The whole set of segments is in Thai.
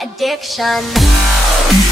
addiction.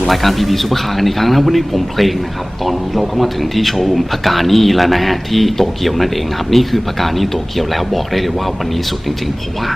รับกลับเข้าสู่รายการ PB Super Car กันอีกครั้งนะวันนี้ผมเพลงนะครับ ตอนนี้เราก็มาถึงที่โชว์รูมพากานี่แล้วนะฮะที่โตเกียวนั่นเองนะครับ นี่คือพากานี่โตเกียวแล้วบอกได้เลยว่าวันนี้สุดจริงๆ เพราะว่า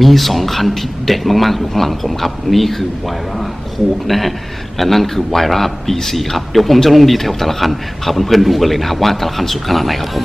มี 2 คันที่เด็ดมากๆ อยู่ข้างหลังผมครับ นี่คือ w i r a Coupe นะฮะและนั่นคือ w i r a BC ครับ เดี๋ยวผมจะลงดีเทลแต่ละคันพาเพื่อนๆดูกันเลยนะครับว่าแต่ละคันสุดขนาดไหนครับผม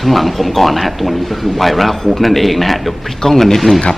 ข้างหลังผมก่อนนะฮะตัวนี้ก็คือ w i r a Coupe นั่นเองนะฮะเดี๋ยวพลิกกล้องกันนิดนึงครับ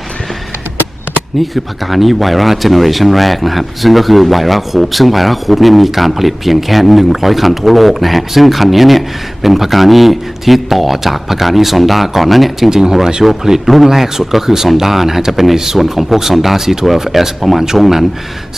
นี่คือพากานี่ไวราเจเนอเรชันแรกนะครับ ซึ่งก็คือไวราคูปซึ่งไวราคูปเนี่ยมีการผลิตเพียงแค่ 100 คันทั่วโลกนะฮะซึ่งคันนี้เนี่ยเป็นพากานี่ที่ต่อจากพากานี่ซอนด้าก่อนหนั้นเนี่ยจริงๆ h o r a c i o ผลิตรุ่นแรกสุดก็คือซอนด้านะฮะจะเป็นในส่วนของพวกซอนด้า C12S ประมาณช่วงนั้น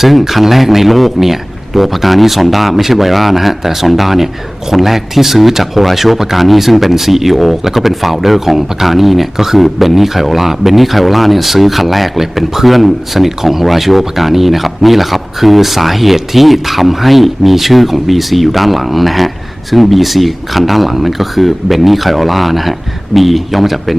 ซึ่งคันแรกในโลกเนี่ย ตัวปากานีซอนด้าไม่ใช่ไวรานะฮะ แต่ซอนด้าเนี่ยคนแรกที่ซื้อจากโฮราชิโอพากานีซึ่งเป็น CEO แล้วก็เป็นฟาวเดอร์ของปากานีเนี่ยก็คือเบนนี่ไคโอลาเบนนี่ไคโอลาเนี่ยซื้อคันแรกเลยเป็นเพื่อนสนิทของโฮราชิโอพากานีนะครับนี่แหละครับคือสาเหตุที่ทำให้มีชื่อของ BC อยู่ด้านหลังนะฮะ ซึ่ง BC คันด้านหลังนั่นก็คือเบนนี่ไคโอล่านะฮะ B ย่อมาจากเบน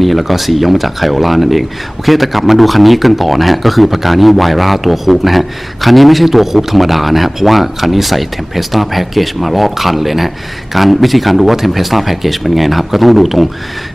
นี่แล้วก็ C ย่อมาจากไคโอล่านั่นเอง โอเค แต่กลับมาดูคันนี้กันต่อนะฮะ ก็คือพากานี่ไวราตัวคูปนะฮะ คันนี้ไม่ใช่ตัวคูปธรรมดานะฮะ เพราะว่าคันนี้ใส่ Tempesta Package มารอบคันเลยนะฮะ การวิธีการดูว่า Tempesta Package เป็นไงนะครับ ก็ต้องดูตรง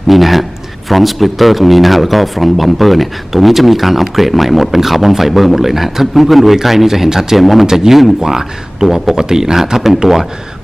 นี่นะฮะ front splitter ตรงนี้นะฮะแล้วก็ front bumper เนี่ยตรงนี้จะมีการอัปเกรดใหม่หมดเป็นคาร์บอนไฟเบอร์หมดเลยนะฮะถ้าเพื่อนๆดูใกล้นี่จะเห็นชัดเจนว่ามันจะยื่นกว่าตัวปกตินะฮะถ้าเป็นตัว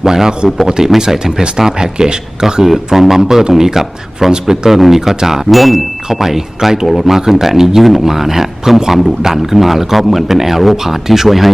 w i r a c o u p ปกติไม่ใส่ Tempesta Package ก็คือ front bumper ตรงนี้กับ front splitter ตรงนี้ก็จะล่นเข้าไปใกล้ตัวรถมากขึ้น แต่อันนี้ยื่นออกมานะฮะเพิ่มความดุดันขึ้นมา แล้วก็เหมือนเป็น aero part ที่ช่วยให้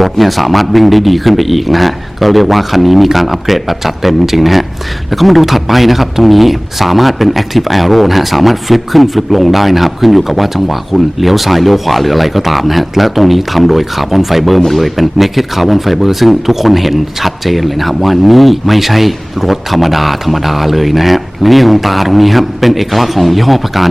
รถเนี่ยสามารถวิ่งได้ดีขึ้นไปอีกนะฮะก็เรียกว่าคันนี้มีการอัปเกรดแบบจัดเต็มจริงๆนะฮะ แล้วก็มาดูถัดไปนะครับ ตรงนี้สามารถเป็น active aero นะฮะสามารถฟลิปขึ้นฟลิปลงได้นะครับ ขึ้นอยู่กับว่าจังหวะคุณเลี้ยวซ้ายเลี้ยวขวาหรืออะไรก็ตามนะฮะและตรงนี้ทำโดยคาร์บอนไฟเบอร์หมดเลยเป็น naked carbon fiber ซึ่งทุกคนเห็นชัดเจนเลยนะครับว่านี่ไม่ใช่รถธรรมดาธรรมดาเลยนะฮะและนี่ตรงตาตรงนี้ครับเป็นเอกลักษณ์ของยี่ห้อพากา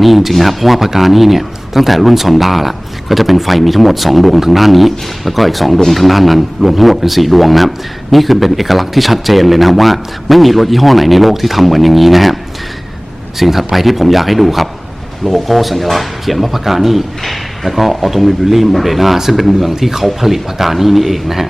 นี่จริงๆนะครับเพราะว่าพากานี่เนี่ยตั้งแต่รุ่นซอนด้าละ ก็จะเป็นไฟมีทั้งหมด 2 ดวงทางด้านนี้ แล้วก็อีก 2 ดวงทางด้านนั้น รวมทั้งหมดเป็น 4 ดวงนะครับนี่คือเป็นเอกลักษณ์ที่ชัดเจนเลยนะครับว่าไม่มีรถยี่ห้อไหนในโลกที่ทำเหมือนอย่างนี้นะฮะสิ่งถัดไปที่ผมอยากให้ดูครับโลโก้สัญลักษณ์เขียนว่าพากานี่แล้วก็ออโต m ม b ิลี่โมเดนาซึ่งเป็นเมืองที่เขาผลิตพากานี่นี่เองนะฮะ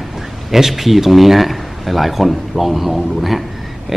HP ตรงนี้นะฮะหลายๆ คนลองมองดูนะฮะ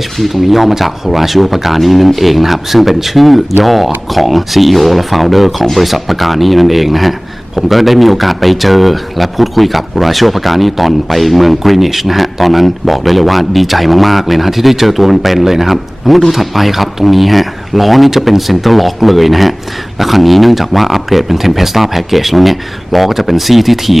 HP ตรงนี้ย่อมาจาก Horacio Pagani นั่นเองนะครับ ซึ่งเป็นชื่อย่อของ CEO และ Founder ของบริษัท Pagani นั่นเองนะฮะผมก็ได้มีโอกาสไปเจอและพูดคุยกับ Horacio Pagani ตอนไปเมือง Greenwich นะฮะ ตอนนั้นบอกได้เลยว่าดีใจมาก ๆ เลยนะฮะ ที่ได้เจอตัวเป็นๆเลยนะครับ แล้วมาดูถัดไปครับตรงนี้ฮะ ล้อนี่จะเป็น Center Lock เลยนะฮะ และคันนี้เนื่องจากว่าอัปเกรดเป็น Tempesta Package แล้วเนี่ย ล้อก็จะเป็นซี่ที่ถี่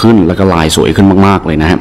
ขึ้นแล้วก็ลายสวยขึ้นมาก ๆ เลยนะฮะ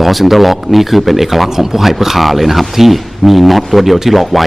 ล้อเซนเตอร์ล็อกนี่คือเป็นเอกลักษณ์ของพวกไฮเปอร์คาร์เลยนะครับ ที่มีน็อตตัวเดียวที่ล็อกไว้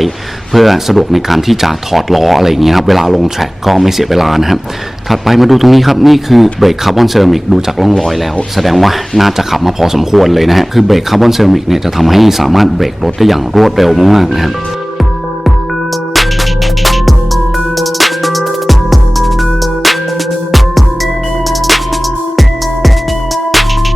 เพื่อสะดวกในการที่จะถอดล้ออะไรอย่างเงี้ยครับ เวลาลงแทร็กก็ไม่เสียเวลานะครับ ถัดไปมาดูตรงนี้ครับ นี่คือเบรกคาร์บอนเซรามิกดูจากร่องรอยแล้ว แสดงว่าน่าจะขับมาพอสมควรเลยนะฮะคือเบรกคาร์บอนเซรามิกเนี่ยจะทำให้สามารถเบรกรถได้อย่างรวดเร็วมากๆนะครับ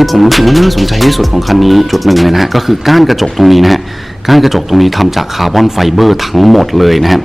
ที่ผมรู้สึกว่าน่าสนใจที่สุดของคันนี้จุดหนึ่งเลยนะฮะก็คือก้านกระจกตรงนี้นะฮะก้านกระจกตรงนี้ทำจากคาร์บอนไฟเบอร์ทั้งหมดเลยนะฮะ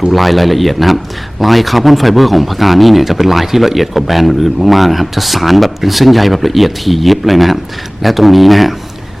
ดูลายรายละเอียดนะครับลายคาร์บอนไฟเบอร์ของพากานี่เนี่ยจะเป็นลายที่ละเอียดกว่าแบรนด์อื่นๆมากๆนะครับจะสารแบบเป็นเส้นใยแบบละเอียดถี่ยิบเลยนะฮะและตรงนี้นะฮะ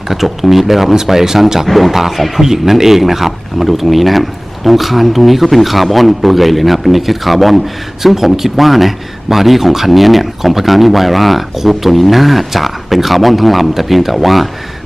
กระจกตรงนี้ได้รับอินสปิเรชันจากดวงตาของผู้หญิงนั่นเองนะครับามาดูตรงนี้นะครับ ตรงคานตรงนี้ก็เป็นคาร์บอนเปลือยเลยนะครับเป็น naked คาร์บอนซึ่งผมคิดว่านะบอดี้ของคันนี้เนี่ยของพากานี่ไวร่าคูปตัวนี้น่าจะเป็นคาร์บอนทั้งลำแต่เพียงแต่ว่า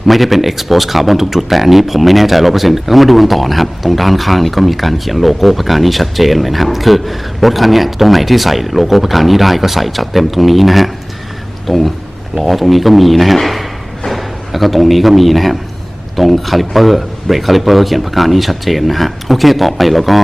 ไม่ได้เป็น expose คาร์บอนทุกจุด แต่อันนี้ผมไม่แน่ใจร้อเปอร์เซ็นต์แล้วก็มาดูกันต่อนะครับ ตรงด้านข้างนี้ก็มีการเขียนโลโก้พากานี่ชัดเจนเลยนะครับ คือรถคันนี้ตรงไหนที่ใส่โลโก้พากานี่ได้ก็ใส่จัดเต็มตรงนี้นะฮะ ตรงล้อตรงนี้ก็มีนะฮะ แล้วก็ตรงนี้ก็มีนะฮะ ตรงคาลิเปอร์เบรกคาลิเปอร์เขียนประการนี้ชัดเจนนะฮะ โอเค ต่อไปแล้วก็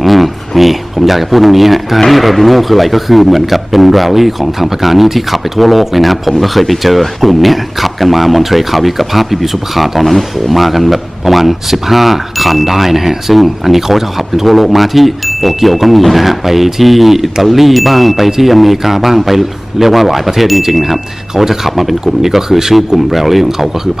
อืมนี่ผมอยากจะพูดตรงนี้ฮะการนี่ราดูโน่คืออะไรก็คือเหมือนกับเป็นแรลลี่ของทางพากานี่ที่ขับไปทั่วโลกเลยนะ ผมก็เคยไปเจอกลุ่มเนี้ยขับกันมามอนเทรคาวิกับภาพพีบีซุปเปอร์คาร์ตอนนั้นโหมากันแบบประมาณ 15 คันได้นะฮะ ซึ่งอันนี้เขาจะขับเป็นทั่วโลกมาที่โตเกียวก็มีนะฮะ ไปที่อิตาลีบ้างไปที่อเมริกาบ้างไปเรียกว่าหลายประเทศจริงๆนะครับเขาจะขับมาเป็นกลุ่มนี้ก็คือชื่อกลุ่มแรลลี่ของเขาก็คือพ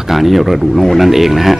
ากานี่ราดูโน่นั่นเองนะฮะ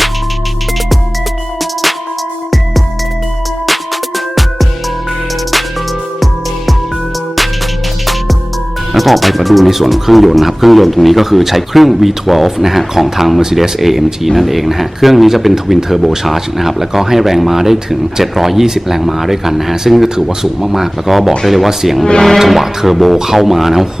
แล้วต่อไปมาดูในส่วนเครื่องยนต์นะครับ เครื่องยนต์ตรงนี้ก็คือใช้เครื่อง V12 นะฮะของทาง Mercedes AMG นั่นเองนะฮะ เครื่องนี้จะเป็น Twin Turbo Charge นะครับ แล้วก็ให้แรงม้าได้ถึง 720 แรงม้าด้วยกันนะฮะ ซึ่งถือว่าสูงมากๆ แล้วก็บอกได้เลยว่าเสียงเวลาจังหวะเทอร์โบเข้ามานะโห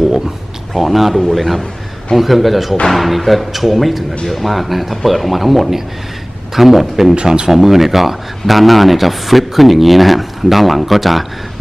เพราะน่าดูเลยนะครับห้องเครื่องก็จะโชว์ประมาณนี้ก็โชว์ไม่ถึงกับเยอะมากนะ ถ้าเปิดออกมาทั้งหมดเนี่ย ทั้งหมดเป็น transformer เนี่ยก็ด้านหน้าเนี่ยจะฟลิปขึ้นอย่างนี้นะฮะด้านหลังก็จะ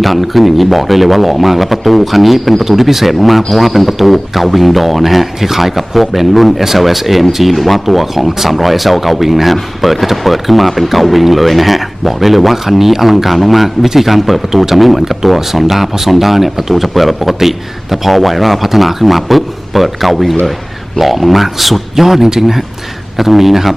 ดันขึ้นอย่างนี้บอกได้เลยว่าหล่อมาก แล้วประตูคันนี้เป็นประตูที่พิเศษมากๆเพราะว่าเป็นประตูเกาวิงดอนะฮะคล้ายๆกับพวกเบนซ์รุ่น SLS AMG หรือว่าตัวของ 300 SL เกาวิงนะฮะเปิดก็จะเปิดขึ้นมาเป็นเกาวิงเลยนะฮะบอกได้เลยว่าคันนี้อลังการมากๆวิธีการเปิดประตูจะไม่เหมือนกับตัว Sonda เพราะ Sonda เนี่ยประตูจะเปิดแบบปกติ แต่พอไวร่าพัฒนาขึ้นมาปุ๊บเปิดเกาวิงเลย หล่อมากๆสุดยอดจริงๆนะฮะและตรงนี้นะครับ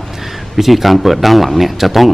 วิธีการเปิดด้านหลังเนี่ยจะต้อง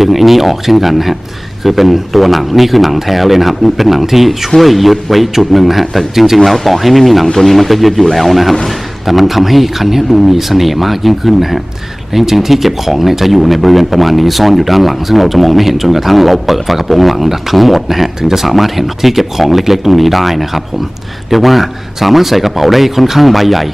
ดึงไอ้นี่ออกเช่นกันนะฮะคือเป็นตัวหนังนี่คือหนังแท้เลยนะครับเป็นหนังที่ช่วยยึดไว้จุดหนึ่งนะฮะแต่จริง ๆ แล้วต่อให้ไม่มีหนังตัวนี้มันก็ยึดอยู่แล้วนะครับ แต่มันทำให้คันนี้ดูมีเสน่ห์มากยิ่งขึ้นนะฮะและจริง ๆ ที่เก็บของเนี่ยจะอยู่ในบริเวณประมาณนี้ซ่อนอยู่ด้านหลัง ซึ่งเราจะมองไม่เห็นจนกระทั่งเราเปิดฝากระโปรงหลังทั้งหมดนะฮะถึงจะสามารถเห็นที่เก็บของเล็ก ๆ ตรงนี้ได้นะครับผมเรียกว่าสามารถใส่กระเป๋าได้ค่อนข้างใบใหญ่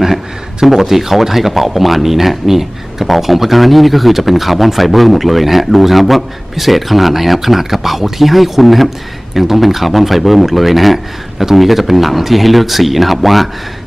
นะฮะซึ่งปกติเขาก็จะให้กระเป๋าประมาณนี้นะฮะนี่กระเป๋าของพากานี่นี่ก็คือจะเป็นคาร์บอนไฟเบอร์หมดเลยนะฮะดูนะครับว่าพิเศษขนาดไหนครับขนาดกระเป๋าที่ให้คุณนะครับยังต้องเป็นคาร์บอนไฟเบอร์หมดเลยนะฮะแล้วตรงนี้ก็จะเป็นหนังที่ให้เลือกสีนะครับว่า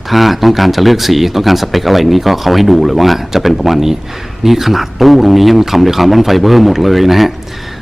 ถ้าต้องการจะเลือกสีต้องการสเปคอะไรนี่ก็เขาให้ดูเลยว่าจะเป็นประมาณนี้ นี่ขนาดตู้ตรงนี้ยังทำด้วยคาร์บอนไฟเบอร์หมดเลยนะฮะ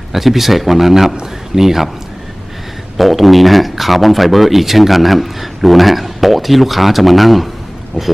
และที่พิเศษกว่านั้นนะครับนี่ครับโต๊ะตรงนี้นะฮะคาร์บอนไฟเบอร์อีกเช่นกันนะครับดูนะฮะโต๊ะที่ลูกค้าจะมานั่ง โอ้โห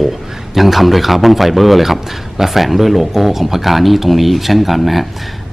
ยังทำโดยคาร์บอนไฟเบอร์เลยครับ และแฝงด้วยโลโก้ของพากานี่ตรงนี้เช่นกันนะฮะ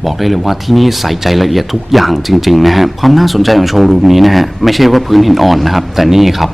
บอกได้เลยว่าที่นี่ใส่ใจละเอียดทุกอย่างจริง ๆ นะฮะ ความน่าสนใจของโชว์รูมนี้นะฮะ ไม่ใช่ว่าพื้นหินอ่อนนะครับ แต่นี่ครับ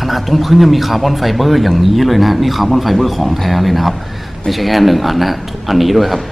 ขนาดตรงพื้นยังมีคาร์บอนไฟเบอร์อย่างนี้เลยนะ นี่คาร์บอนไฟเบอร์ของแท้เลยนะครับ ไม่ใช่แค่หนึ่งอันนะอันนี้ด้วยครับ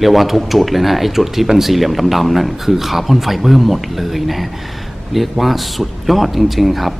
เรียกว่าทุกจุดเลยนะไอ้จุดที่เป็นสี่เหลี่ยมดำๆนั่นคือคาร์บอนไฟเบอร์หมดเลยนะฮะเรียกว่าสุดยอดจริง ๆ ครับ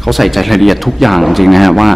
เขาใส่ใจรายละเอียดทุกอย่างจริงนะฮะว่า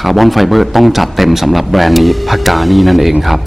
คาร์บอนไฟเบอร์ต้องจัดเต็มสำหรับแบรนด์นี้พากานี่นั่นเองครับ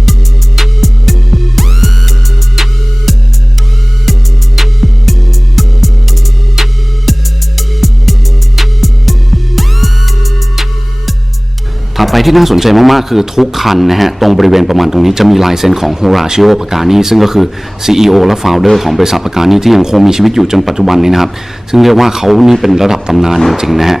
ไปที่น่าสนใจมาก ๆ คือทุกคันนะฮะ ตรงบริเวณประมาณตรงนี้จะมีลายเซ็นของ Horacio Pagani ซึ่งก็คือ CEO และ Founder ของบริษัท Pagani ที่ยังคงมีชีวิตอยู่จนปัจจุบันนี้นะครับ ซึ่งเรียกว่าเขานี่เป็นระดับตำนานจริง ๆ นะฮะ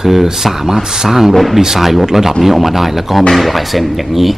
คือสามารถสร้างรถดีไซน์รถระดับนี้ออกมาได้ แล้วก็มีลายเซ็นอย่างนี้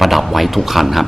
ประดับไว้ทุกคันครับ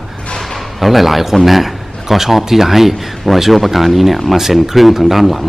แล้วหลายๆ คนนะก็ชอบที่จะให้ Horacio Pagani เนี่ยมาเซ็นเครื่องทางด้านหลัง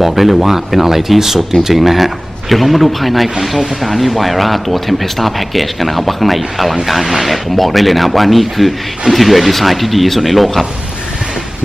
บอกได้เลยว่าเป็นอะไรที่สุดจริง ๆ นะฮะ เดี๋ยวเรามาดูภายในของเจ้าพกานี่ไวราตัว Tempesta Package กันนะครับ ว่าข้างในอลังการขนาดไหนผมบอกได้เลยนะครับว่านี่คือ Interior Design ที่ดีที่สุดในโลกครับ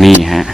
นี่ฮะ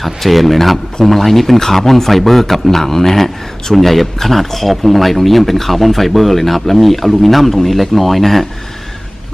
ชัดเจนเลยนะครับพวงมาลัยนี้เป็นคาร์บอนไฟเบอร์กับหนังนะฮะ ส่วนใหญ่ขนาดคอพวงมาลัยตรงนี้ยังเป็นคาร์บอนไฟเบอร์เลยนะครับ แล้วมีอลูมิเนียมตรงนี้เล็กน้อยนะฮะ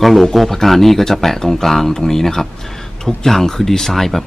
ก็โลโก้พกานี่ก็จะแปะตรงกลางตรงนี้นะครับ ทุกอย่างคือดีไซน์แบบ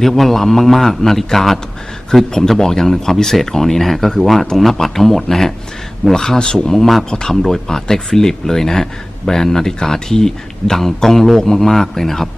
เรียกว่าล้ำมากๆ นาฬิกา คือผมจะบอกอย่างหนึ่งความพิเศษของอันนี้นะฮะ ก็คือว่าตรงหน้าปัดทั้งหมดนะฮะ มูลค่าสูงมากๆ เพราะทำโดยปาเต็กฟิลิปเลยนะฮะ แบรนด์นาฬิกาที่ดังก้องโลกมากๆเลยนะครับ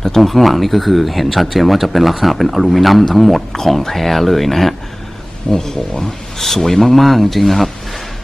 และตรงข้างหลังนี่ก็คือเห็นชัดเจนว่าจะเป็นลักษณะเป็นอลูมิเนียมทั้งหมดของแท้เลยนะฮะ โอ้โห สวยมากๆจริงๆนะครับ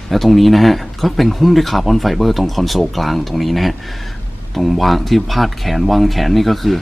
และตรงนี้นะฮะ ก็เป็นหุ้มด้วยคาร์บอนไฟเบอร์ตรงคอนโซลกลางตรงนี้นะฮะ ตรงวางที่พาดแขนวางแขนนี่ก็คือ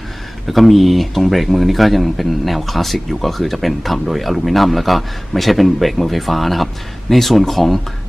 แล้วก็มีตรงเบรกมือนี่ก็ยังเป็นแนวคลาสสิกอยู่ก็คือจะเป็นทำโดยอลูมิเนียมแล้วก็ไม่ใช่เป็นเบรกมือไฟฟ้านะครับ ในส่วนของ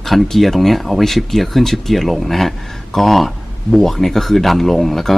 คันเกียร์ตรงนี้เอาไว้ชิปเกียร์ขึ้นชิปเกียร์ลงนะฮะก็บวกเนี่ยก็คือดันลงแล้วก็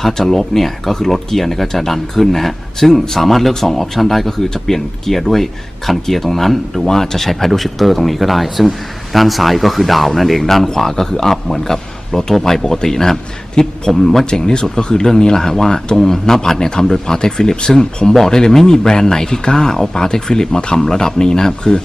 ถ้าจะลบเนี่ยก็คือลดเกียร์เนี่ยก็จะดันขึ้นนะฮะ ซึ่งสามารถเลือก2ออปชันได้ก็คือจะเปลี่ยนเกียร์ด้วยคันเกียร์ตรงนั้น หรือว่าจะใช้ paddle shifter ตรงนี้ก็ได้ ซึ่งด้านซ้ายก็คือดาวนั่นเองด้านขวาก็คืออัพเหมือนกับ รถทั่วไปปกตินะครับ ที่ผมว่าเจ๋งที่สุดก็คือเรื่องนี้แหละฮะว่าตรงหน้าปัดเนี่ยทำโดย Patek Philippe ซึ่งผมบอกได้เลยไม่มีแบรนด์ไหนที่กล้าเอา Patek Philippe มาทำระดับนี้นะครับ คือ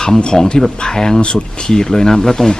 ทำของที่แบบแพงสุดขีดเลยนะแล้วตรง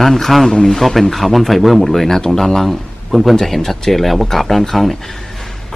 ด้านข้างตรงนี้ก็เป็นคาร์บอนไฟเบอร์หมดเลยนะตรงด้านล่างเพื่อนๆจะเห็นชัดเจนแล้วว่ากราบด้านข้างเนี่ย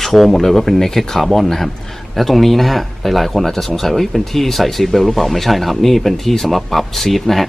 โชว์หมดเลยว่าเป็น naked carbon นนะครับ และตรงนี้นะฮะ หลายๆ คนอาจจะสงสัยว่าเป็นที่ใส่ซีทเบลหรือเปล่าไม่ใช่นะครับ นี่เป็นที่สำหรับปรับซีทนะฮะ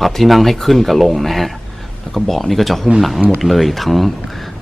ปรับที่นั่งให้ขึ้นกับลงนะฮะ แล้วก็เบาะนี่ก็จะหุ้มหนังหมดเลยทั้ง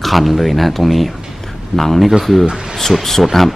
คันเลยนะฮะตรงนี้หนังนี่ก็คือสุดๆครับ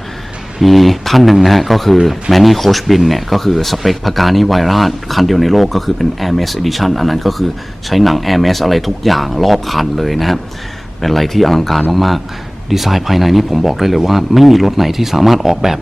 มีท่านหนึ่งนะฮะก็คือแมนนี่โคชบินเนี่ย ก็คือสเปคพากานี่ไวราดคันเดียวในโลกก็คือเป็น Air m e s Edition อันนั้นก็คือใช้หนัง Air m e s อะไรทุกอย่างรอบคันเลยนะครับ เป็นอะไรที่อลังการมากๆ ดีไซน์ภายในนี่ผมบอกได้เลยว่า ไม่มีรถไหนที่สามารถออกแบบ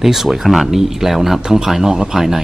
ได้สวยขนาดนี้อีกแล้วนะครับ ทั้งภายนอกและภายใน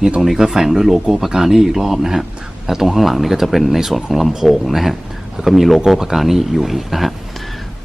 นี่ตรงนี้ก็แฝงด้วยโลโก้พากานี่อีกรอบนะฮะ และตรงข้างหลังนี่ก็จะเป็นในส่วนของลำโพงนะฮะแล้วก็มีโลโก้พากานี่อยู่อีกนะฮะ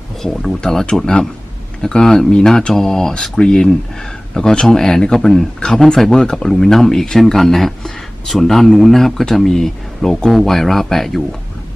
โอ้โหดูแต่ละจุดนะครับ แล้วก็มีหน้าจอสกรีนแล้วก็ช่องแอร์นี่ก็เป็นคาร์บอนไฟเบอร์กับอลูมิเนียมอีกเช่นกันนะฮะส่วนด้านนู้นนะครับก็จะมีโลโก้ไวราแปะอยู่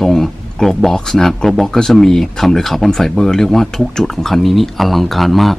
ตรง Globe Box นะครับ Globe Box ก็จะมีทำโดยคาร์บอนไฟเบอร์เรียกว่าทุกจุดของคันนี้นี่อลังการมาก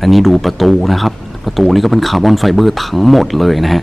อันนี้ดูประตูนะครับ ประตูนี่ก็เป็นคาร์บอนไฟเบอร์ทั้งหมดเลยนะฮะ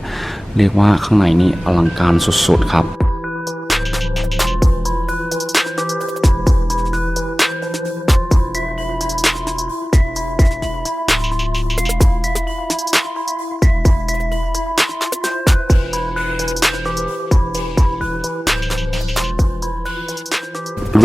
เรียกว่าข้างในนี่อลังการสุดๆครับ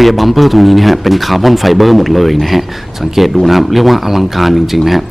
เรียบัมเปอร์ตรงนี้นะฮะเป็นคาร์บอนไฟเบอร์หมดเลยนะฮะสังเกตดูนะครับเรียกว่าอลังการจริงๆนะฮะ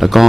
แล้วก็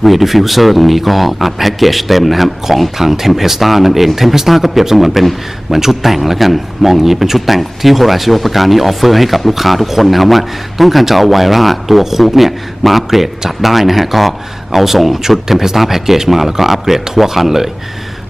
เรียดิฟิวเซอร์ตรงนี้ก็อัดแพ็กเกจเต็มนะครับของทาง Tempesta นั่นเอง Tempesta ก็เปรียบเสมือนเป็นเหมือนชุดแต่งแล้วกัน มองอย่างนี้เป็นชุดแต่งที่โฮราชิโอประการนี้ออฟเฟอร์ให้กับลูกค้าทุกคนนะครับว่าต้องการจะเอาไวร่าตัวคูปเนี่ยมาอัปเกรดจัดได้นะฮะก็เอาส่งชุด Tempesta Package มาแล้วก็อัปเกรดทั่วคันเลย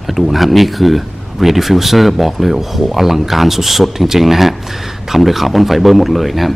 แล้วดูนะครับนี่คือ รียดิฟิวเซอร์บอกเลยโอ้โหอลังการสุดๆ จริงๆนะฮะทำโดยคาร์บอนไฟเบอร์หมดเลยนะครับ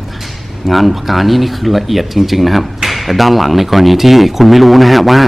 งานพการนี่นี่คือละเอียดจริง ๆ นะครับ แต่ด้านหลังในกรณีที่คุณไม่รู้นะฮะว่า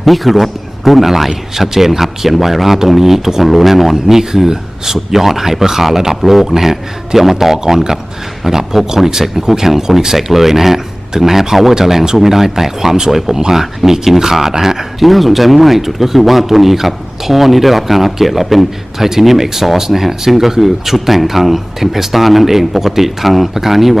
นี่คือรถรุ่นอะไรชัดเจนครับเขียนไวราตรงนี้ทุกคนรู้แน่นอน นี่คือสุดยอดไฮเปอร์คาร์ระดับโลกนะฮะ ที่เอามาต่อกรกับระดับพวกโคนิกเซกเป็นคู่แข่งของโคนิกเซกเลยนะฮะ ถึงแม้ power จะแรงสู้ไม่ได้แต่ความสวยผมค่ะมีกินขาดนะฮะ ที่น่าสนใจมากๆจุดก็คือว่าตัวนี้ครับ ท่อนี้ได้รับการอัปเกรดแล้วเป็นไทเทเนียมเอ็กซอสนะฮะ ซึ่งก็คือชุดแต่งทาง Tempesta นั่นเองปกติทางประการนี่ไว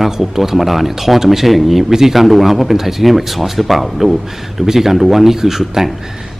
ราคูปตัวธรรมดาเนี่ย ท่อจะไม่ใช่อย่างนี้ วิธีการดูนะครับว่าเป็นไทเทเนียมเอ็กซอสหรือเปล่าดูหรือวิธีการดูว่านี่คือชุดแต่ง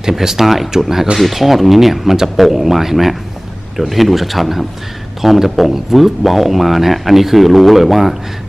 Tempesta อีกจุดนะฮะ ก็คือท่อตรงนี้เนี่ยมันจะโป่งออกมาเห็นไหมฮะเดี๋ยวให้ดูชัดๆนะครับท่อมันจะโป่งวืบเว้าออกมานะฮะ อันนี้คือรู้เลยว่า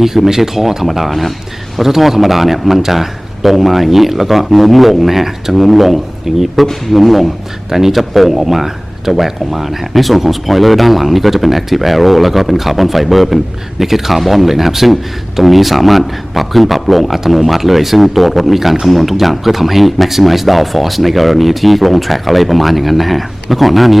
นี่คือไม่ใช่ท่อธรรมดานะครับ เพราะถ้าท่อธรรมดาเนี่ยมันจะ ตรงมาอย่างนี้ แล้วก็งุ้มลงนะฮะจะงุ้มลงอย่างนี้ปุ๊บงุ้มลง แต่นี้จะโป่งออกมา จะแหวกออกมานะฮะ ในส่วนของสปอยเลอร์ด้านหลังนี่ก็จะเป็น Active Aero แล้วก็เป็นคาร์บอนไฟเบอร์เป็น Naked Carbon เลยนะครับ ซึ่งตรงนี้สามารถปรับขึ้นปรับลงอัตโนมัติเลย ซึ่งตัวรถมีการคำนวณทุกอย่างเพื่อทำให้ maximize downforce ในกรณีที่ลง track อะไรประมาณอย่างนั้นนะฮะ แล้วก่อนหน้านี้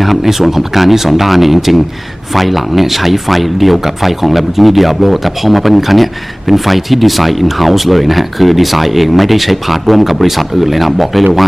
นะครับในส่วนของประการนี่ซอนด้าเนี่ยจริง ๆ ไฟหลังเนี่ยใช้ไฟเดียวกับไฟของ Lamborghini Diablo แต่พอมาเป็นคันเนี้ยเป็นไฟที่ดีไซน์ in house เลยนะฮะคือดีไซน์เองไม่ได้ใช้พาร์ทร่วมกับบริษัทอื่นเลยนะบอกได้เลยว่า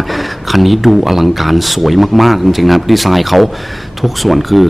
คันนี้ดูอลังการสวยมากๆจริงๆนะดีไซน์เขาทุกส่วนคือ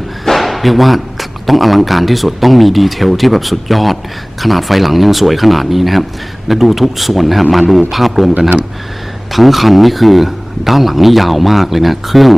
เรียกว่าต้องอลังการที่สุดต้องมีดีเทลที่แบบสุดยอด ขนาดไฟหลังยังสวยขนาดนี้นะครับ และดูทุกส่วนนะครับมาดูภาพรวมกันครับ ทั้งคันนี่คือด้านหลังนี่ยาวมากเลยนะ เครื่อง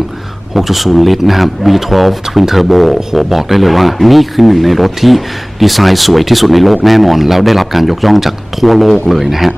6.0 ลิตรนะครับ V12 Twin Turbo โอ้โหบอกได้เลยว่า นี่คือหนึ่งในรถที่ดีไซน์สวยที่สุดในโลกแน่นอน แล้วได้รับการยกย่องจากทั่วโลกเลยนะฮะ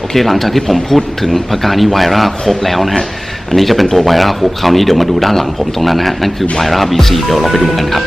โอเคหลังจากที่ผมพูดถึงพากานิไวราครบแล้วนะฮะ อันนี้จะเป็นตัวไวร่าคูปคราวนี้เดี๋ยวมาดูด้านหลังผมตรงนั้นนะฮะ นั่นคือไวร่าบีซีเดี๋ยวเราไปดูกันครับ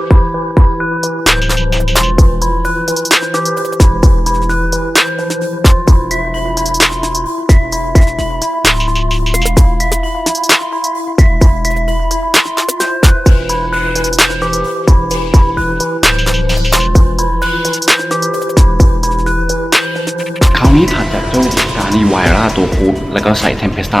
นี้ถัดจากเจ้าการีไวร่าตัวคูดแล้วก็ใส่เทมเพสตา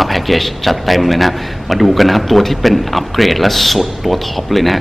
จัดเต็มเลยนะ มาดูกันนะครับ ตัวที่เป็นอัปเกรดและสุดตัวท็อปเลยนะ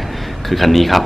คือคันนี้ครับ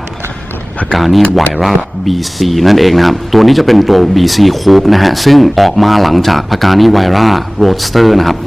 พากานี่ไวรา BC นั่นเองนะครับ ตัวนี้จะเป็นตัว BC Coupe นะฮะ ซึ่งออกมาหลังจากพากานี่ไวรา Roadster นะครับ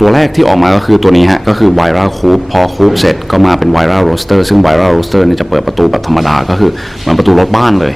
ตัวแรกที่ออกมาก็คือตัวนี้ฮะ ก็คือ v i r a Coupe พอ Coupe เสร็จก็มาเป็น v i r a Roadster ซึ่ง v i r a Roadster เนี่ยจะเปิดประตูแบบธรรมดา ก็คือเหมือนประตูรถบ้านเลย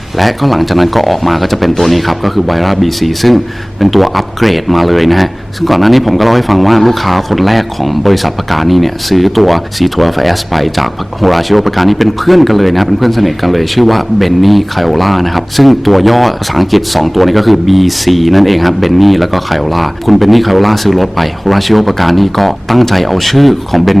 และก็หลังจากนั้นก็ออกมาก็จะเป็นตัวนี้ครับ ก็คือ v i r a BC ซึ่งเป็นตัวอัปเกรดมาเลยนะฮะ ซึ่งก่อนหน้านี้ผมก็เล่าให้ฟังว่าลูกค้าคนแรกของบริษัทประกานี่เนี่ย ซื้อตัว C12S ไปจากโฮราชิโอประกานี่เป็นเพื่อนกันเลยนะ เป็นเพื่อนสนิทกันเลยชื่อว่าเบนนี่ไคโอล่านะครับ ซึ่งตัวย่อภาษาอังกฤษ 2 ตัวนี้ก็คือ BC นั่นเองครับเบนนี่แล้วก็ไคโอล่าคุณเบนนี่ไคโอล่าซื้อรถไปโฮราชิโอประกานี่ก็ตั้งใจเอาชื่อของเบน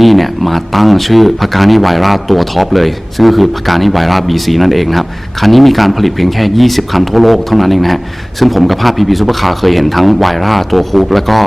นี่เนี่ยมาตั้งชื่อพากานี่ไวราตัวท็อปเลย ซึ่งก็คือพากานี่ไวรา BC นั่นเองครับคันนี้มีการผลิตเพียงแค่ 20 คันทั่วโลกเท่านั้นเองนะฮะ ซึ่งผมกับภาพ PP Supercar เคยเห็นทั้งไวราตัวคูปแล้วก็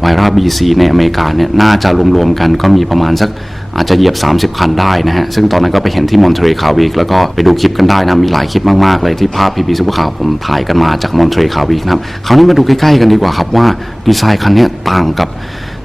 ไวรา BC ในอเมริกาเนี่ยน่าจะรวมๆกันก็มีประมาณสักอาจจะเหยียบ 30 คันได้นะฮะ ซึ่งตอนนั้นก็ไปเห็นที่มอนทรีคาวิกแล้วก็ไปดูคลิปกันได้นะ มีหลายคลิปมากๆเลยที่ภาพพีพีซุปเปอร์คาร์ผมถ่ายกันมาจากมอนทรีคาวิกนะครับคราวนี้มาดูใกล้ๆกันดีกว่าครับว่าดีไซน์คันนี้ต่างกับ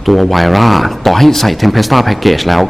ตัวไวราต่อให้ใส่ Tempesta Package แล้ว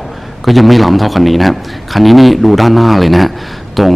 ก็ยังไม่ล้ำเท่าคันนี้นะคันนี้นี่ดูด้านหน้าเลยนะฮะ ตรง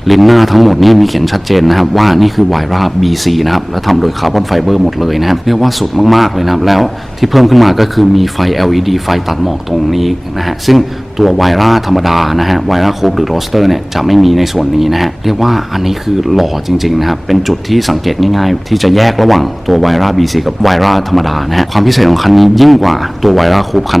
ลิ้นหน้าทั้งหมดนี่มีเขียนชัดเจนนะครับว่านี่คือ v i r a BC นะครับและทำโดยคาร์บอนไฟเบอร์หมดเลยนะครับเรียกว่าสุดมากๆเลยนะครับแล้วที่เพิ่มขึ้นมาก็คือมีไฟ LED ไฟตัดหมอกตรงนี้นะฮะซึ่ง ตัว v i r a ธรรมดานะฮะ v i r a Coupe หรือ Roadster เนี่ยจะไม่มีในส่วนนี้นะฮะเรียกว่าอันนี้คือหล่อจริงๆนะครับเป็นจุดที่สังเกตง่ายๆ ที่จะแยกระหว่างตัว v i r a BC กับ v i r a ธรรมดานะฮะความพิเศษของคันนี้ยิ่งกว่าตัว v i r a Coupe คัน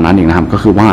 นั้นอีกนะครับก็คือว่า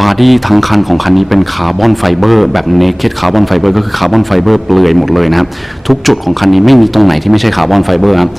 บอดี้ทั้งคันของคันนี้เป็นคาร์บอนไฟเบอร์แบบเนเ e ดคาร์บอนไฟเบอร์ก็คือคาร์บอนไฟเบอร์เปลือยหมดเลยนะครับทุกจุดของคันนี้ไม่มีตรงไหนที่ไม่ใช่คาร์บอนไฟเบอร์ครับ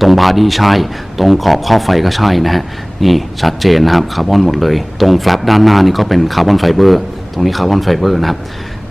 ตรงบอดี้ใช่ ตรงขอบข้อไฟก็ใช่นะฮะ นี่ชัดเจนนะครับคาร์บอนหมดเลย ตรงแฟลปด้านหน้านี่ก็เป็นคาร์บอนไฟเบอร์ ตรงนี้คาร์บอนไฟเบอร์นะครับ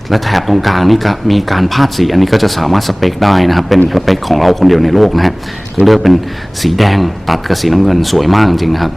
และแถบตรงกลางนี่ก็มีการพาดสี อันนี้ก็จะสามารถสเปคได้นะครับ เป็นสเปคของเราคนเดียวในโลกนะฮะ ก็เลือกเป็นสีแดงตัดกับสีน้ำเงินสวยมากจริงๆนะครับ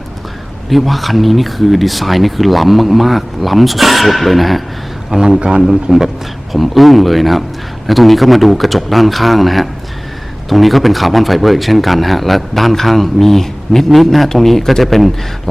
เรียกว่าคันนี้นี่คือดีไซน์นี่คือล้ำมากๆ ล้ำสุดๆเลยนะฮะ อลังการจนผมแบบผมอึ้งเลยนะครับ แล้วตรงนี้ก็มาดูกระจกด้านข้างนะฮะ รงนี้ก็เป็นคาร์บอนไฟเบอร์อีกเช่นกันนะฮะ และด้านข้างมีนิดๆนะฮะตรงนี้ก็จะเป็น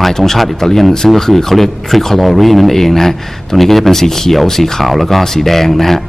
ลายธงชาติอิตาเลียน ซึ่งก็คือเขาเรียก tricolore นั่นเองนะฮะ ตรงนี้ก็จะเป็นสีเขียว สีขาวแล้วก็สีแดงนะฮะ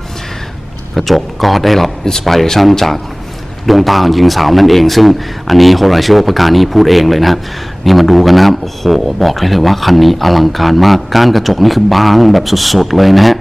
กระจกก็ได้รับอินสปิเรชันจากดวงตาของหญิงสาวนั่นเอง ซึ่งอันนี้โฮราชิโอปากานี่พูดเองเลยนะครับ นี่มาดูกันนะครับ โอ้โห บอกได้เลยว่าคันนี้อลังการมาก ก้านกระจกนี่คือบางแบบสุดๆเลยนะฮะ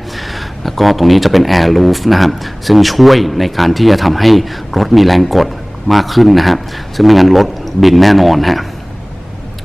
แล้วก็ตรงนี้จะเป็นแอร์ลูฟนะครับซึ่งช่วยในการที่จะทำให้รถมีแรงกดมากขึ้นนะครับ ซึ่งไม่งั้นรถบินแน่นอนฮะ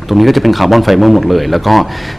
ตรงนี้ก็จะเป็นคาร์บอนไฟเบอร์หมดเลย แล้วก็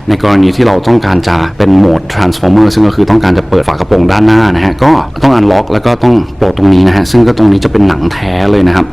ในกรณีที่เราต้องการจะเป็นโหมด transformer ซึ่งก็คือต้องการจะเปิดฝากระโปรงด้านหน้านะฮะ ก็ต้องอันล็อกแล้วก็ต้องปลดตรงนี้นะฮะ ซึ่งก็ตรงนี้จะเป็นหนังแท้เลยนะครับ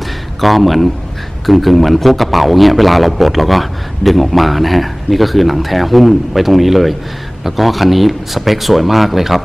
ก็เหมือนกึ่งกึ่งๆเหมือนพวกกระเป๋าเงี้ย เวลาเราปลดเราก็ดึงออกมานะฮะ นี่ก็คือหนังแท้หุ้มไว้ตรงนี้เลย แล้วก็คันนี้สเปคสวยมากเลยครับ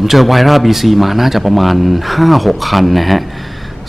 ผมเจอไวร่า BC มาน่าจะประมาณ 5-6 คันนะฮะ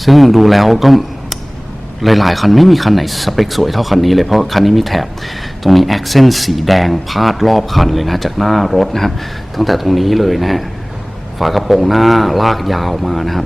ซึ่งดูแล้วก็หลาย ๆ คันไม่มีคันไหนสเปคสวยเท่าคันนี้เลย เพราะคันนี้มีแถบ ตรงนี้แอคเซนต์สีแดงพาดรอบคันเลยนะ จากหน้ารถนะฮะตั้งแต่ตรงนี้เลยนะฮะ ฝากระโปรงหน้าลากยาวมานะครับ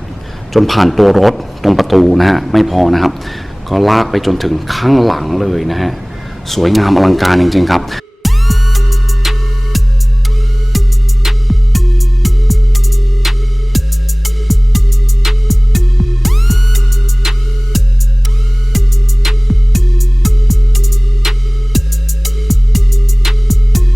จนผ่านตัวรถตรงประตูนะฮะ ไม่พอนะครับ ก็ลากไปจนถึงข้างหลังเลยนะฮะ สวยงามอลังการจริง ๆ ครับ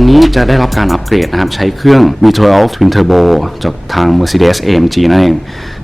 นนี้จะได้รับการอัปเกรดนะครับ ใช้เครื่อง V12 Twin Turbo จากทาง Mercedes AMG นั่นเอง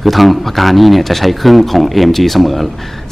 คือทางพากานี่เนี่ยจะใช้เครื่องของ AMG เสมอ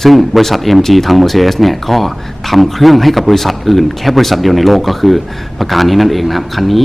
ซึ่งบริษัท AMG ทาง Mercedes เนี่ยก็ทำเครื่องให้กับบริษัทอื่น แค่บริษัทเดียวในโลกก็คือพากานี้นั่นเองนะครับ คันนี้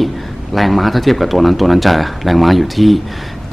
แรงม้าถ้าเทียบกับตัวนั้นตัวนั้นจะแรงม้าอยู่ที่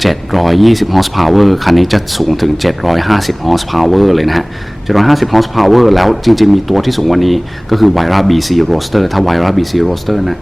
720 horsepower คันนี้จะสูงถึง 750 horsepower เลยนะฮะ 750 horsepower แล้วจริงๆ มีตัวที่สูงกว่านี้ก็คือ Vira BC Roadster ถ้า Vira BC Roadster นะ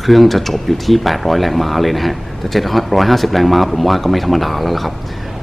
เครื่องจะจบอยู่ที่ 800 แรงม้าเลยนะฮะ แต่ 750 แรงม้าผมว่าก็ไม่ธรรมดาแล้วล่ะครับ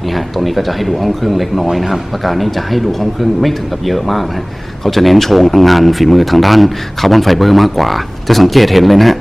นี่ฮะตรงนี้ก็จะให้ดูห้องเครื่องเล็กน้อยนะครับปากกานี่จะให้ดูห้องเครื่องไม่ถึงกับเยอะมากนะฮะเขาจะเน้นโชว์งานฝีมือทางด้านคาร์บอนไฟเบอร์มากกว่า จะสังเกตเห็นเลยนะฮะ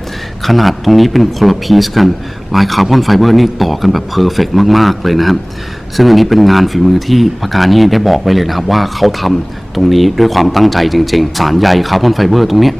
ขนาดตรงนี้เป็นคนละพีซกันลายคาร์บอนไฟเบอร์นี่ต่อกันแบบเพอร์เฟกมากๆเลยนะครับซึ่งอันนี้เป็นงานฝีมือที่ปากกานี่ได้บอกไว้เลยนะครับว่าเขาทำตรงนี้ด้วยความตั้งใจจริง ๆ สารใยคาร์บอนไฟเบอร์ตรงเนี้ย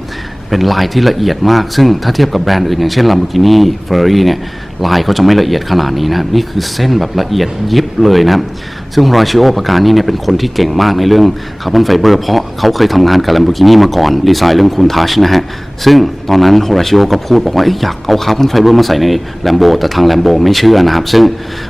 เป็นลายที่ละเอียดมาก ซึ่งถ้าเทียบกับแบรนด์อื่นอย่างเช่น Lamborghini Ferrari เนี่ยลายเขาจะไม่ละเอียดขนาดนี้นะครับนี่คือเส้นแบบละเอียดยิบเลยนะครับซึ่ง Horacio ประการนี้เนี่ยเป็นคนที่เก่งมากในเรื่องคาร์บอนไฟเบอร์เพราะเขาเคยทำงานกับ Lamborghini มาก่อน ดีไซน์เรื่องคุณทัชนะฮะ ซึ่งตอนนั้น Horacio ก็พูดบอกว่าอยากเอาคาร์บอนไฟเบอร์มาใส่ใน Lambo แต่ทาง Lambo ไม่เชื่อนะครับ ซึ่ง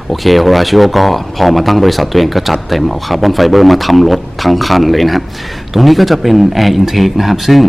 โอเค Horacio ก็พอมาตั้งบริษัทตัวเองก็จัดเต็มเอาคาร์บอนไฟเบอร์มาทำรถทั้งคันเลยนะครับตรงนี้ก็จะเป็น Air Intake นะครับซึ่ง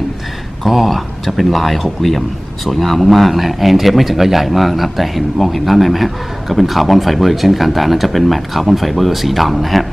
ก็จะเป็นลายหกเหลี่ยม สวยงามมากๆนะฮะแอนเทปไม่ถึงกับใหญ่มากนะครับ แต่เห็นมองเห็นด้านในไหมฮะก็เป็นคาร์บอนไฟเบอร์อีกเช่นกันแต่นนั้นจะเป็นแมตต์คาร์บอนไฟเบอร์สีดำนะฮะ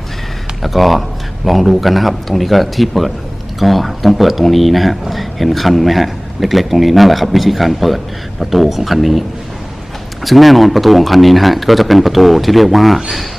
แล้วก็ลองดูกันนะครับ ตรงนี้ก็ที่เปิดก็ต้องเปิดตรงนี้นะฮะเห็นคันไหมฮะเล็กๆ ตรงนี้นั่นแหละครับ วิธีการเปิดประตูของคันนี้ ซึ่งแน่นอนประตูของคันนี้นะฮะก็จะเป็นประตูที่เรียกว่า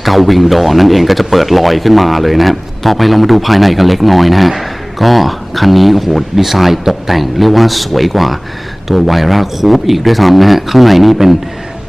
เกาวิงดอนั่นเองก็จะเปิดลอยขึ้นมาเลยนะฮะต่อไปเรามาดูภายในกันเล็กน้อยนะฮะ ก็คันนี้โอ้โหดีไซน์ตกแต่งเรียกว่าสวยกว่าตัวไวราคูปอีกด้วยซ้ำนะฮะ ข้างในนี่เป็น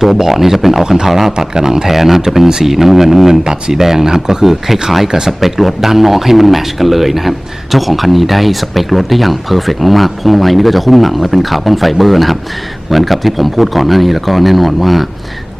ตัวเบาะนี่จะเป็นเอัลคันทาร่าตัดกับหนังแท้นะครับ จะเป็นสีน้ำเงินน้ำเงินตัดสีแดงนะครับ ก็คือคล้ายๆกับสเปครถด้านนอกให้มันแมชกันเลยนะครับ เจ้าของคันนี้ได้สเปครถได้อย่างเพอร์เฟกมากๆพวงมาลัยนี่ก็จะหุ้มหนังและเป็นคาร์บอนไฟเบอร์นะครับ เหมือนกับที่ผมพูดก่อนหน้านี้แล้วก็แน่นอนว่า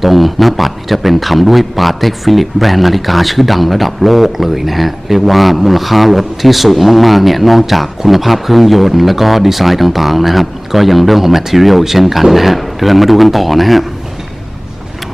ตรงหน้าปัดจะเป็นทำด้วยปาเต็กฟิลิปแบรนด์นาฬิกาชื่อดังระดับโลกเลยนะฮะ เรียกว่ามูลค่ารถที่สูงมากๆเนี่ยนอกจากคุณภาพเครื่องยนต์แล้วก็ดีไซน์ต่างๆนะครับ ก็ยังเรื่องของ material อีกเช่นกันนะฮะ เดินมาดูกันต่อนะฮะ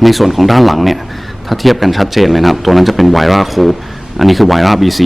ในส่วนของด้านหลังเนี่ย ถ้าเทียบกันชัดเจนเลยนะครับ ตัวนั้นจะเป็นไวราโคปอันนี้คือไวรา BC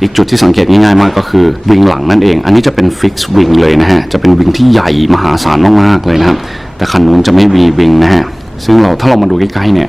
อีกจุดที่สังเกตง่ายๆมากก็คือวิงหลังนั่นเอง อันนี้จะเป็นฟิกซ์วิงเลยนะฮะ จะเป็นวิงที่ใหญ่มหาศาลมากๆเลยนะครับ แต่คันนู้นจะไม่มีวิงนะฮะ ซึ่งเราถ้าเรามาดูใกล้ๆเนี่ย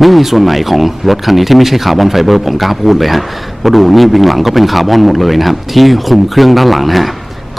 ไม่มีส่วนไหนของรถคันนี้ที่ไม่ใช่คาร์บอนไฟเบอร์ผมกล้าพูดเลยฮะเพราะดูนี่วิงหลังก็เป็นคาร์บอนหมดเลยนะครับที่คุมเครื่องด้านหลังนะฮะ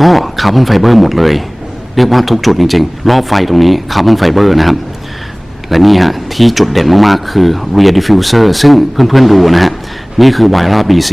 ก็คาร์บอนไฟเบอร์หมดเลย เรียกว่าทุกจุดจริงๆ รอบไฟตรงนี้คาร์บอนไฟเบอร์นะครับและนี่ฮะที่จุดเด่นมากๆ คือ rear diffuser ซึ่งเพื่อนๆดูนะฮะนี่คือ Vira BC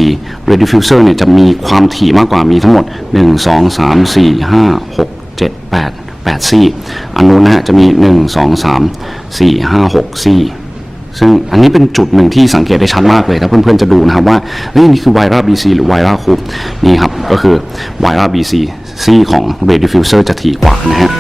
rear diffuser เนี่ยจะมีความถี่มากกว่ามีทั้งหมด 1 2 3 4 5 6 7 8 8 ซี่ อันนู้นนะฮะจะมี 1 2 3 4 5 6 ซี่ ซึ่งอันนี้เป็นจุดหนึ่งที่สังเกตได้ชัดมากเลยถ้าเพื่อนๆจะดูนะครับว่าเฮ้ยนี่คือ Vira BC หรือไวรัสคูปนี่ครับ ก็คือไวรัส BC ซี่ของ rear diffuser จะถี่กว่านะฮะ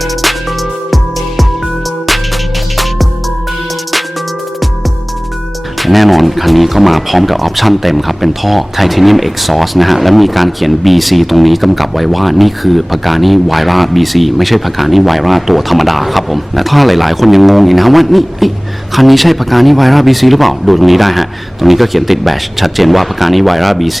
นี้ก็มาพร้อมกับออปชั่นเต็มครับ เป็นท่อไทเทเนียมเอ็กซอสนะฮะ และมีการเขียน BC ตรงนี้กำกับไว้ว่านี่คือพากานี่ไวรา BC ไม่ใช่พากานี่ไวราตัวธรรมดาครับผม และถ้าหลาย ๆ คนยังงงอยู่นะว่านี่เอ้คันนี้ใช่พากานี่ไวรา BC หรือเปล่า ดูตรงนี้ได้ฮะ ตรงนี้ก็เขียนติดแบชชัดเจนว่าพากานี่ไวรา BC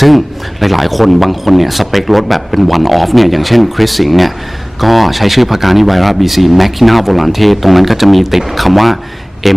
ซึ่งหลาย ๆ คนบางคนเนี่ยสเปครถแบบเป็น one off เนี่ยอย่างเช่นคริสสิงเนี่ยก็ใช้ชื่อพากานี่ไวรา BC Machina Volante ตรงนั้นก็จะมีติดคำว่า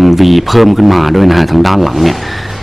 MV เพิ่มขึ้นมาด้วยนะฮะทางด้านหลังเนี่ย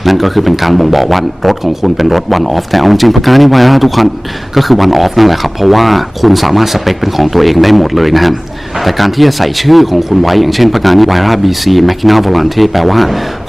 นั่นก็คือเป็นการบ่งบอกว่ารถของคุณเป็นรถ one off แต่เอาจริงปากกานี่ไวราทุกคันก็คือ one off นั่นแหละครับ เพราะว่าคุณสามารถสเปคเป็นของตัวเองได้หมดเลยนะฮะแต่การที่จะใส่ชื่อของคุณไว้อย่างเช่นปากกานี่ไวร่าบีซีแมคคินาโวลันเทแปลว่า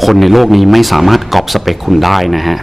คนในโลกนี้ไม่สามารถก๊อปสเปคคุณได้นะฮะ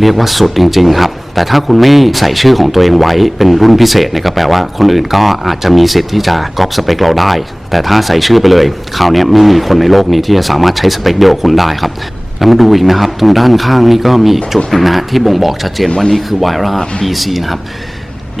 เรียกว่าสุดจริง ๆ ครับ แต่ถ้าคุณไม่ใส่ชื่อของตัวเองไว้เป็นรุ่นพิเศษเนี่ยก็แปลว่าคนอื่นก็อาจจะมีสิทธิ์ที่จะก๊อปสเปคเราได้ แต่ถ้าใส่ชื่อไปเลยคราวนี้ไม่มีคนในโลกนี้ที่จะสามารถใช้สเปคเดียวกับคุณได้ครับแล้วมาดูอีกนะครับ ตรงด้านข้างนี่ก็มีอีกจุดหนึ่งนะที่บ่งบอกชัดเจนว่านี่คือ Vira BC นะครับ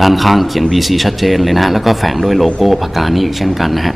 ด้านข้างเขียน BC ชัดเจนเลยนะ แล้วก็แฝงด้วยโลโก้พากานี่อีกเช่นกันนะฮะ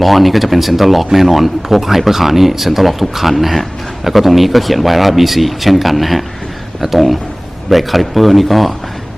ล้ออันนี้ก็จะเป็นเซ็นเตอร์ล็อกแน่นอน พวกไฮเปอร์คาร์นี่เซ็นเตอร์ล็อกทุกคันนะฮะ แล้วก็ตรงนี้ก็เขียน Vira BC เช่นกันนะฮะ ตรงเบรกคาลิเปอร์นี่ก็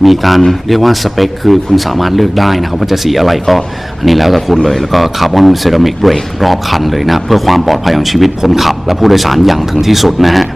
มีการเรียกว่าสเปคคือคุณสามารถเลือกได้นะครับ ว่าจะสีอะไรก็อันนี้แล้วแต่คุณเลย แล้วก็คาร์บอนเซรามิกเบรกรอบคันเลยนะ เพื่อความปลอดภัยของชีวิตคนขับ และผู้โดยสารอย่างถึงที่สุดนะฮะ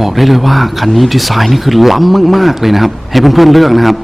บอกได้เลยว่าคันนี้ดีไซน์นี่คือล้ำมาก ๆ เลยนะครับ ให้เพื่อนๆเลือกนะครับ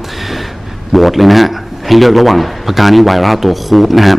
โหวตเลยนะฮะให้เลือกระหว่างปากกานี่ไวร่าตัวคูปนะครับ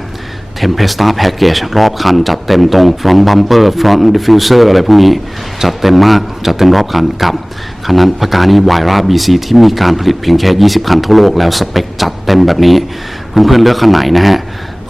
Tempesta Package รอบคัน จัดเต็มตรง Front Bumper Front Diffuser อะไรพวกนี้ จัดเต็มมาก จัดเต็มรอบคันกับคันนั้นพากานี่ Vira BC ที่มีการผลิตเพียงแค่ 20 คันทั่วโลกแล้วสเปคจัดเต็มแบบนี้ เพื่อนๆเลือกคันไหนนะฮะ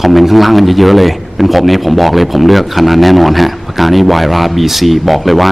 คอมเมนต์ข้างล่างกันเยอะๆเลย เป็นผมเนี่ยผมบอกเลยผมเลือกคันนั้นแน่นอนฮะปากกานี่ Vira BC บอกเลยว่า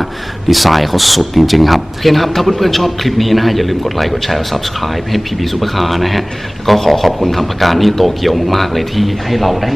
ดีไซน์เขาสุดจริงๆครับโอเคนะครับถ้าเพื่อนๆชอบคลิปนี้นะฮะอย่าลืมกดไลค์กดแชร์ subscribe ให้ PB Supercar นะฮะแล้วก็ขอขอบคุณทางปากกานี่โตเกียวมากๆเลยที่ให้เราได้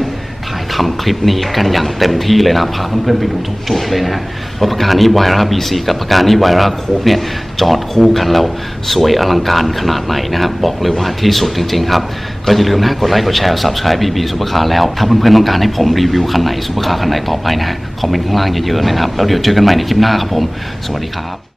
ถ่ายทำคลิปนี้กันอย่างเต็มที่เลยนะพาเพื่อนๆไปดูทุกจุดเลยนะฮะเพราปากกานี่ Vira BC กับปากกานี่ Vira Coupe เนี่ยจอดคู่กันแล้วสวยอลังการขนาดไหนนะครับบอกเลยว่าที่สุดจริง ๆ ครับ ก็อย่าลืมนะกดไลค์กดแชร์ subscribe BB Supercar แล้ว ถ้าเพื่อนๆต้องการให้ผมรีวิวคันไหน Supercar คันไหนต่อไปนะฮะคอมเมนต์ข้างล่างเยอะๆเลยนะครับแล้วเดี๋ยวเจอกันใหม่ในคลิปหน้าครับผม สวัสดีครับ